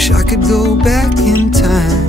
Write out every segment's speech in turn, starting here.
wish I could go back in time.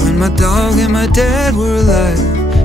When my dog and my dad were alive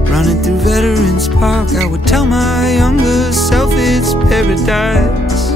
Running through Veterans Park I would tell my younger self it's paradise.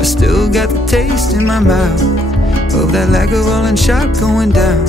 I still got the taste in my mouth Of that Lagavulin shot going down.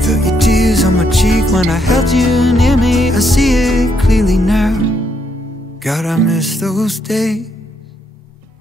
Feel your tears on my cheek when I held you near me. I see it clearly now. God, I miss those days.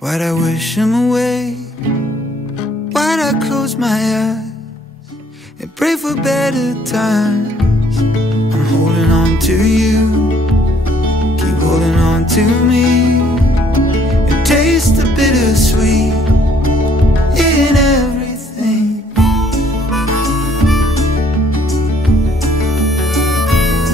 Why'd I wish them away? I close my eyes and pray for better times?